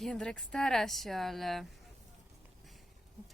Jędrek stara się, ale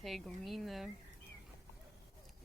te jego miny,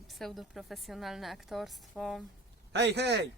pseudoprofesjonalne aktorstwo. Hej, hej!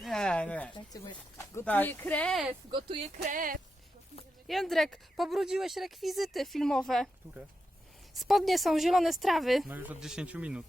Nie, nie. Gotuje krew, gotuje krew. Jędrek, pobrudziłeś rekwizyty filmowe. Które? Spodnie są zielone z trawy. No już od 10 minut.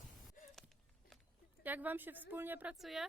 Jak wam się wspólnie pracuje?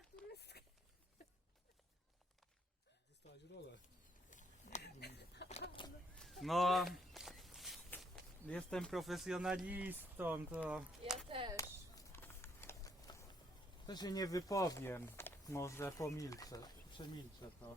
No, jestem profesjonalistą, to, Ja też. to się nie wypowiem. Może pomilczę, przemilczę to.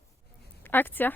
Akcja.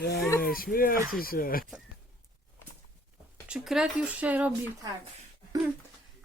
Nie, nie, śmiejecie się. Czy krew już się robi? Tak.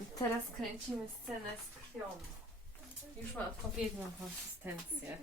I teraz kręcimy scenę z krwią. Już ma odpowiednią konsystencję.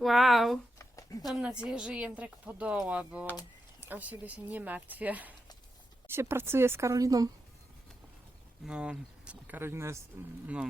Wow. Mam nadzieję, że Jędrek podoła, bo o siebie się nie martwię. Się pracuje z Karoliną. No, Karolina jest, no,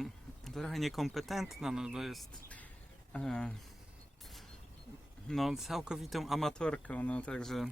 trochę niekompetentna, no to jest, e, no, całkowitą amatorką, no, także,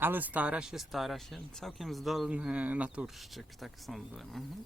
ale stara się, stara się, całkiem zdolny naturszczyk, tak sądzę. Mhm.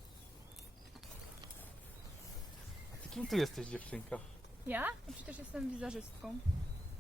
Ty kim tu jesteś, dziewczynko? Ja? No przecież jestem wizerzystką.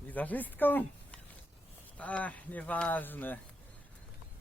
Wizerzystką? Ach, nieważne.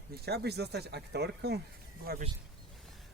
Nie chciałabyś zostać aktorką? Byłabyś,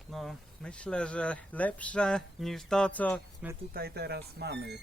no, myślę, że lepsza niż to, co my tutaj teraz mamy.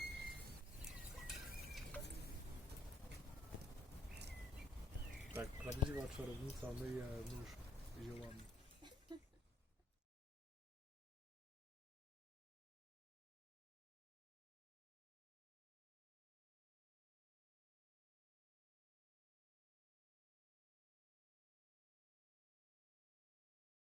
Tak, prawdziwa czarownica myje nóż ziołami.